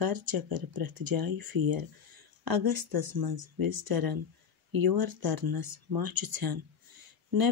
यह त्रेमी जमात सदन शुरन बाबत यह सबक नंबर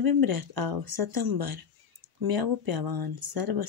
बह तो सफ़ नंबर अठत्रह अस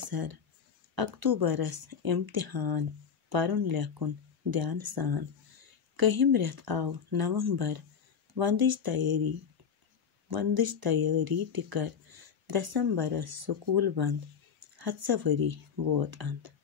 पोर मानो बच्चो रात अमुक गोडनुक हिस्सा आज परो दोयम हिस्सा जुलै आवुई सुली नियर कर चकर प्रथ जाय फेर जुलै आवुई सुली नियर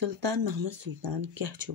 कर चकर प्रथ जाय फेर अगस्तस मज विजिटरन योर तरनस माह छन नवम रेत आव सितंबर मेव पेवान सर बसर अक्टूबरस इम्तिहान परुन लेखुन ध्यान सान कहिम रेत आव नवंबर वंदज तैयारी वंदज तैयारी तिकर दिसंबरस स्कूल बंद हत्सा वरी वोत अंत सुल्तान मोहम्मद सुल्तान क्या वन कथ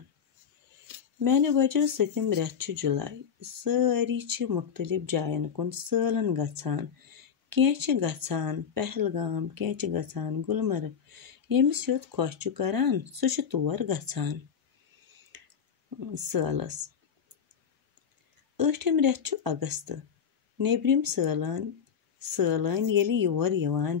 पम सान हंद बहरत नेरान मैंने वजह सतम रेत जुलाई सारी मुख्तलिफ़ जायन कुन सालन गसान कह गसान। पहलगाम कह गसान गुलमर्ग यमिस योत खुश करान सह तौर गसान सालस ठम रेत अगस्त नेबरम सालान सैलान येली योर यवान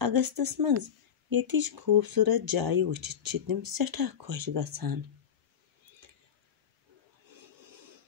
अगस्तस मज यतिच खूबसूरत जाय वचित तम सठा खुश गसान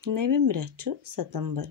नवम रेत सितंबर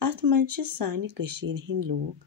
अत मज सान हिंद लूक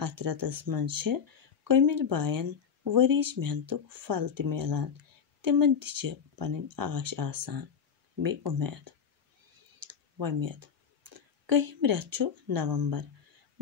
रेत अत रेतस मज शुरन इम्तिहानुक वक आसान अत मज सारे शुरन इम्तिहान हेन अत रतस मज कमिल बायन वरिच मेहनतुक फल त मिलान तिमन ति पन आश आसान बे उम्मीद वमेद कहिम रेत नवंबर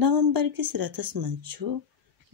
नवंबर किस रेतस मज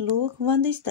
लोग वंदच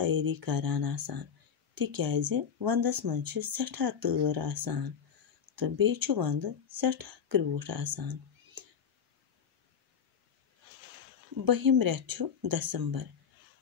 तैयारी करान आसान तिकाज वंदस मज सठा तर आसान तो बे वंद सठा क्रूठ आसान बहिम रेत दिसंबर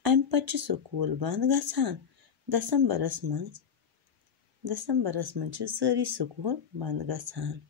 अम पे स्कूल बंद गसान दिसंबरस मज दिसंबरस मज सारी स्कूल बंद गसान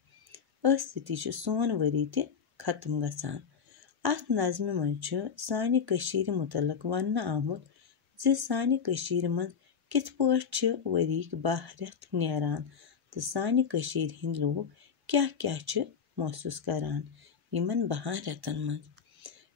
अस सोन वरी त खत्म गसान अत नज़म मज सान मुतलक वन आमुत ज सान मज कित पा वरीक बाह रेत नेरान तो सान हिंद लोग क्या क्या महसूस करान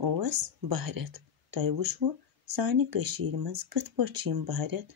ओस बह रेत तह वो सान मज कथ पे बह रेत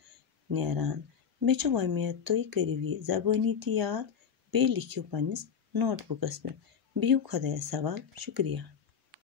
नेरान मे वमेद तुम करो यह जबानी त याद बे लिखो पन्नस नोटबुकस पे बिहू खुदा सवाल, शुक्रिया।